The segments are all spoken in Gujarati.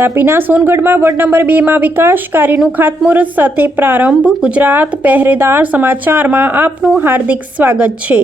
તાપીના સોનગઢમાં વોર્ડ નંબર બેમાં વિકાસ કાર્યનું ખાતમુહૂર્ત સાથે પ્રારંભ. ગુજરાત પહેરેદાર સમાચારમાં આપનું હાર્દિક સ્વાગત છે.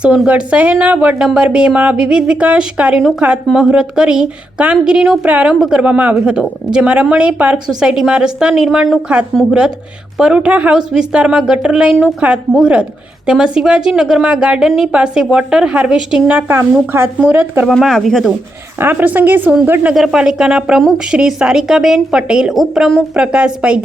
સોનગઢ શહેરના વોર્ડ નંબર બેમાં વિવિધ વિકાસ કાર્યનું ખાતમુહૂર્ત કરી કામગીરીનો પ્રારંભ કરવામાં આવ્યો હતો, જેમાં રમણે પાર્ક સોસાયટીમાં રસ્તા નિર્માણનું ખાતમુહૂર્ત, પરોઠા હાઉસ વિસ્તારમાં ગટર લાઇનનું ખાતમુહૂર્ત, તેમજ શિવાજીનગરમાં ગાર્ડનની પાસે વોટર હાર્વેસ્ટિંગના કામનું ખાતમુહૂર્ત કરવામાં આવ્યું હતું. આ પ્રસંગે સોનગઢ નગરપાલિકાના પ્રમુખ શ્રી સારિકાબેન પટેલ, ઉપપ્રમુખ પ્રકાશભાઈ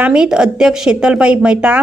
ગામિત, અધ્યક્ષ શેતલભાઈ મહેતા,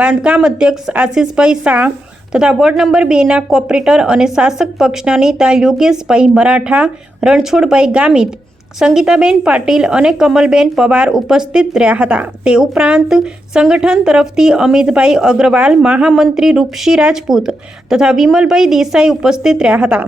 બાંધકામ અધ્યક્ષ આશીષભાઈ શાહ તથા વોર્ડ નંબર બેના કોર્પોરેટર અને શાસક પક્ષના નેતા યોગેશભાઈ મરાઠા, રણછોડભાઈ ગામિત, સંગીતાબેન પાટીલ અને કમલબેન પવાર ઉપસ્થિત રહ્યા હતા. તે ઉપરાંત સંગઠન તરફથી અમિતભાઈ અગ્રવાલ, મહામંત્રી રૂપસી રાજપૂત તથા વિમલભાઈ દેસાઈ ઉપસ્થિત રહ્યા હતા.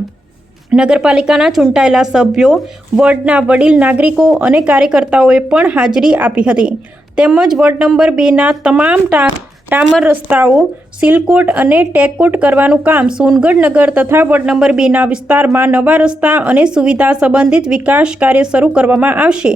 નગરપાલિકાના ચૂંટાયેલા સભ્યો, વોર્ડના વડીલ નાગરિકો અને કાર્યકર્તાઓએ પણ હાજરી આપી હતી. તેમજ વોર્ડ નંબર બેના તમામ ટા ડામર રસ્તાઓ, સિલકોટ અને ટેકોટ કરવાનું કામ સોનગઢ નગર તથા વોર્ડ નંબર બેના વિસ્તારમાં નવા રસ્તા અને સુવિધા સંબંધિત વિકાસ કાર્ય શરૂ કરવામાં આવશે.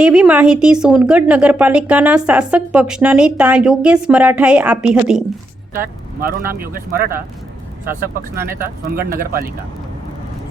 તેવી માહિતી સોનગઢ નગરપાલિકાના શાસક પક્ષના નેતા યોગેશ મરાઠાએ આપી હતી. મારું નામ યોગેશ મરાઠા, શાસક પક્ષના નેતા, સોનગઢ નગરપાલિકા.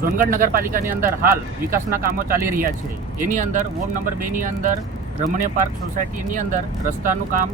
સોનગઢ નગરપાલિકાની અંદર હાલ વિકાસના કામો ચાલી રહ્યા છે. એની અંદર, વોર્ડ નંબર બેની અંદર, રમણીય પાર્ક સોસાયટીની અંદર રસ્તાનું કામ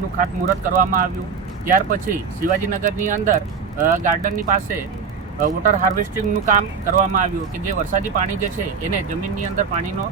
નું ખાતમુહૂર્ત કરવામાં આવ્યું. ત્યાર પછી શિવાજીનગરની અંદર ગાર્ડનની પાસે વોટર હાર્વેસ્ટિંગનું કામ કરવામાં આવ્યું કે જે વરસાદી પાણી જે છે એને જમીનની અંદર પાણીનો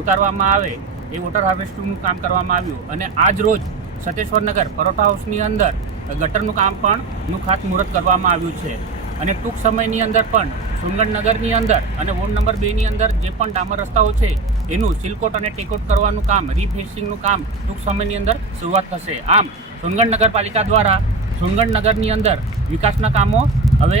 ઉતારવામાં આવે એ વોટર હાર્વેસ્ટિંગનું કામ કરવામાં આવ્યું. અને આજ રોજ સતેશ્વરનગર પરોઠા હાઉસની અંદર ગટરનું કામ પણ નું ખાતમુહૂર્ત કરવામાં આવ્યું છે. અને ટૂંક સમયની અંદર પણ સુંગર નગરની અંદર અને વોર્ડ નંબર બેની અંદર જે પણ ડામર રસ્તાઓ છે, એનું સિલકોટ અને ટેકોટ કરવાનું કામ રીફેસિંગનું કામ ટૂંક સમયની અંદર શરૂઆત થશે. આમ સોનગઢ નગરપાલિકા દ્વારા સોનગઢ નગરની અંદર વિકાસના કામો હવે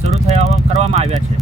શરૂ થયા કરવામાં આવ્યા છે.